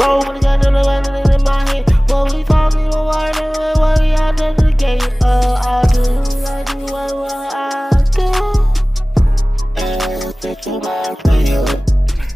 Roll the gun in the gun in my head. What we talking? What, what we out there to the I do, I do what, what I do. And it's too much for you.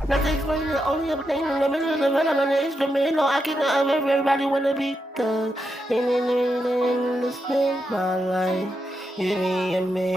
Nothing explain it, only a thing in the middle of the and the instrument. No, I can not everybody wanna be the and in the understand my life. You and me.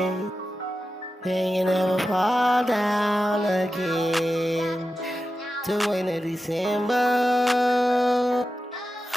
Then you never fall down again. To win a December.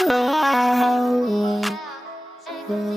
Oh, oh,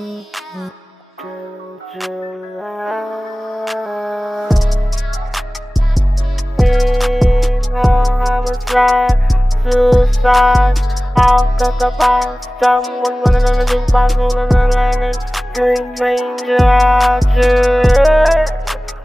homicide, suicide. Out of the box, someone running on the jukebox, on the landing. Dream Ranger out here.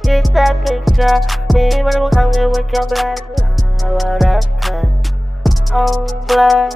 Get that picture. Me, but come here with your black. Black.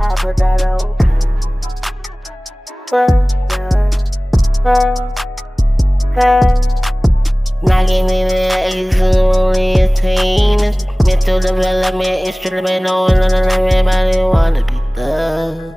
I put that on uh, uh, Knocking in the attain Mental development, instrumental, and none of everybody wanna be the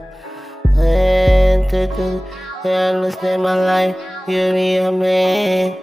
And to do, to understand my life, you be a man.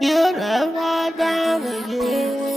You never down again.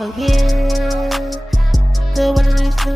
Again, do what it is to.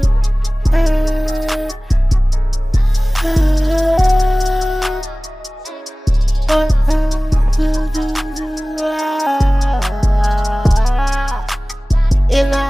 In the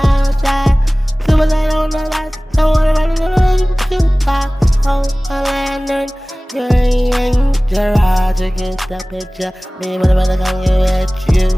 on the the lantern. You ain't try to get picture. Me, but I'm gonna come get you.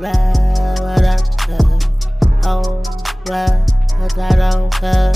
Right, what I. Oh, what I don't care.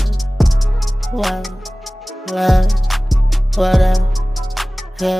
What, what, what I care.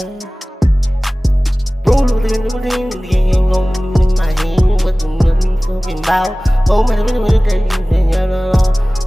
Roll with the wind, the game on my hand. What the money talking about? Oh, man, I'm gonna take you, and you know,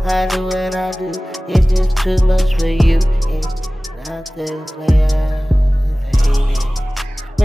I do what I do. It's just too much for you, and nothing clear.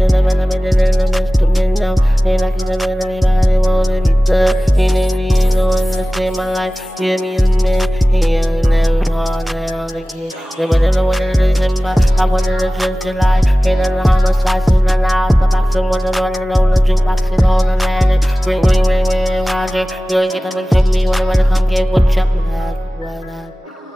With the level, I'm in the level, instrumental. And I can let everybody wanna be the. And then you know, understand my life. Hear me in the man. He ain't never fall down again. Know what it is, December. I wanted to just July. And then the homicide, soon and out the box. And and one and on the jukebox and on the landing. Ring, ring, ring, ring, Roger. You ain't get the picture of me. Wanna wanna come get what you. What up?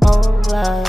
Oh, love.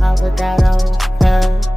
I'll put that on. Uh,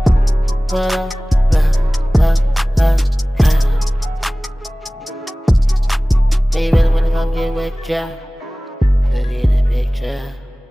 Baby, I wanna come get with ya. Look at the picture.